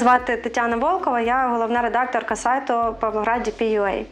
Звати Тетяна Волкова, я головна редакторка сайту Павлограді PUA.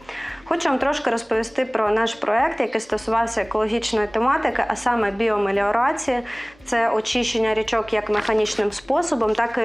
Хочу вам трошки розповісти про наш проект, який стосувався екологічної тематики, а саме біомеліорації. Це очищення річок як механічним способом, так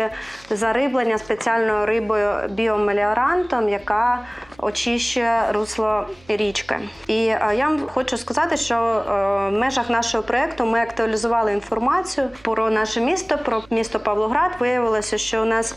і зариблення спеціальною рибою біомеліорантом, яка очищує русло річки. І е, я вам хочу сказати, що е, в межах нашого проекту ми актуалізували інформацію про наше місто, про місто Павлоград. Виявилося, що у нас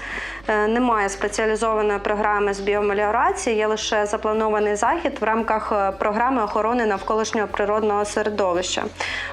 е, немає спеціалізованої програми з біомеліорації, є лише запланований захід в рамках програми охорони навколишнього природного середовища.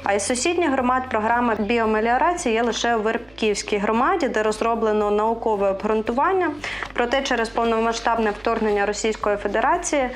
А із сусідніх громад програма біомеліорації є лише у Вербківській громаді, де розроблено наукове обґрунтування. Проте через повномасштабне вторгнення Російської Федерації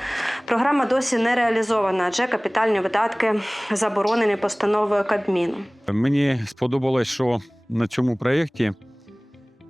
програма досі не реалізована, адже капітальні видатки заборонені постановою Кабміну. Мені сподобалось, що на цьому проєкті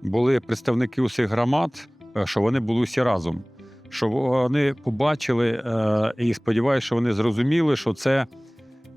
були представники усіх громад, е, що вони були всі разом. Що вони побачили е, і сподіваюся, що вони зрозуміли, що це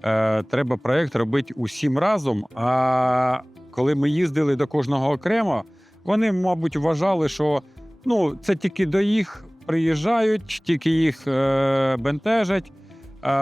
е, треба проєкт робити усім разом. А коли ми їздили до кожного окремо, вони, мабуть, вважали, що ну, це тільки до їх приїжджають, тільки їх е, бентежать.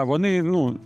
Вони, ну,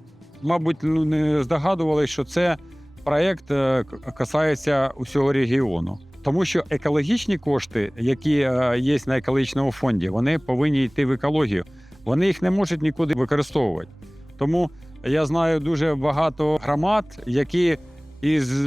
мабуть, ну, не здогадувалися, що це проєкт е, касається усього регіону. Тому що екологічні кошти, які е, є на екологічному фонді, вони повинні йти в екологію. Вони їх не можуть нікуди використовувати. Тому я знаю дуже багато громад, які із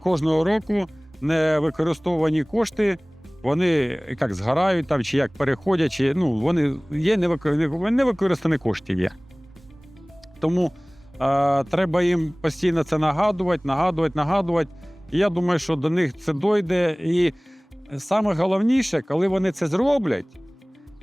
кожного року не використовані кошти. Вони як згорають там, чи як переходять, чи ну вони є невикор- невикористані кошти є. Тому е, треба їм постійно це нагадувати, нагадувати, нагадувати. І я думаю, що до них це дойде. І саме головніше, коли вони це зроблять,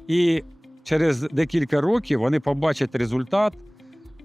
і через декілька років вони побачать результат,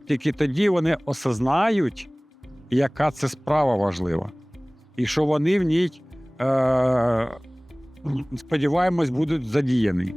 тільки тоді вони осознають, яка це справа важлива. І що вони в ній, е, сподіваємось, будуть задіяні.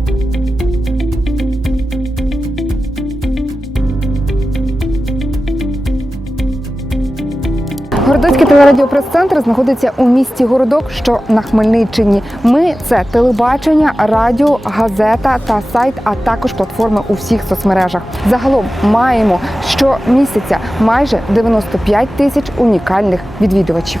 Городоцький телерадіопрес-центр знаходиться у місті Городок, що на Хмельниччині. Ми це телебачення, радіо, газета та сайт, а також платформи у всіх соцмережах. Загалом маємо щомісяця майже 95 тисяч унікальних відвідувачів.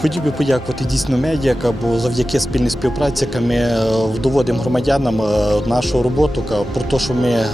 Хотів би подякувати дійсно медіака, бо завдяки спільній співпраці ми е, доводимо громадянам е, нашу роботу про те, що ми е,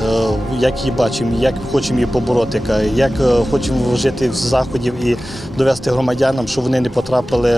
як її бачимо, як хочемо її побороти, як хочемо вжити заходів і довести громадянам, щоб вони не потрапили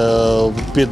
під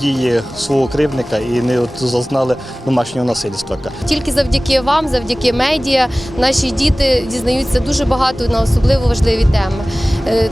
дії свого кривника і не зазнали домашнього насильства. Тільки завдяки вам, завдяки медіа, наші діти дізнаються дуже багато на особливо важливі теми,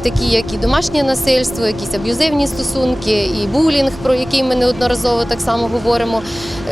такі як і домашнє насильство, якісь аб'юзивні стосунки, і булінг, про який ми неодноразово так само говоримо.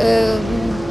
Е,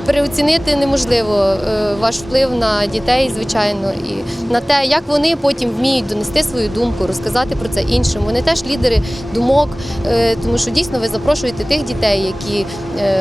Переоцінити неможливо е, ваш вплив на дітей, звичайно, і на те, як вони потім вміють донести свою думку, розказати про це іншим. Вони теж лідери думок, е, тому що дійсно ви запрошуєте тих дітей, які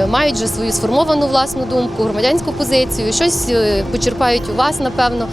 мають вже свою сформовану власну думку, громадянську позицію, щось почерпають у вас, напевно,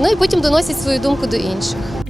ну і потім доносять свою думку до інших.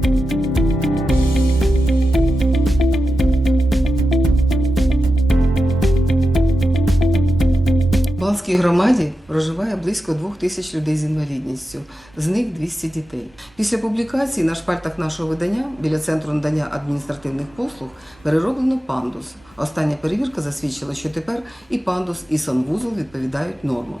В Балській громаді проживає близько двох тисяч людей з інвалідністю, з них 200 дітей. Після публікації на шпальтах нашого видання біля центру надання адміністративних послуг перероблено пандус. Остання перевірка засвідчила, що тепер і пандус, і санвузол відповідають нормам.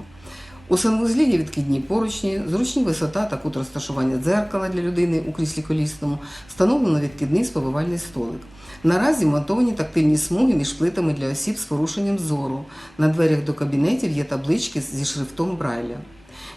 У санвузлі є відкидні поручні, зручні висота та кут розташування дзеркала для людини у кріслі колісному, встановлено відкидний сповивальний столик. Наразі монтовані тактильні смуги між плитами для осіб з порушенням зору. На дверях до кабінетів є таблички зі шрифтом Брайля.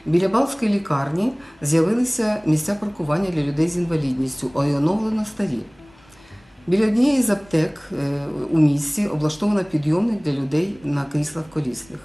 Біля Балської лікарні з'явилися місця паркування для людей з інвалідністю, а й оновлено старі. Біля однієї з аптек е, у місті облаштовано підйомник для людей на кріслах колісних.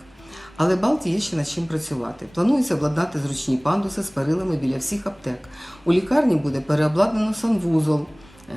Але Балті є ще над чим працювати. Планується обладнати зручні пандуси з перилами біля всіх аптек. У лікарні буде переобладнано санвузол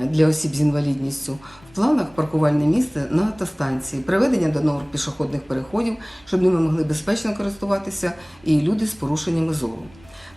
для осіб з інвалідністю. В планах паркувальне місце на автостанції, приведення до норм пішохідних переходів, щоб ними могли безпечно користуватися і люди з порушеннями зору.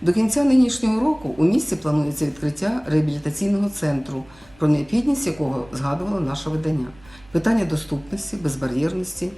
До кінця нинішнього року у місті планується відкриття реабілітаційного центру, про необхідність якого згадувало наше видання. Питання доступності, безбар'єрності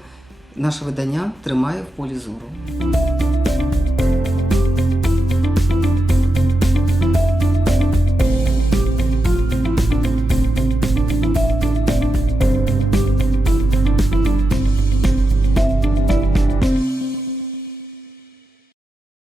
наше видання тримає в полі зору.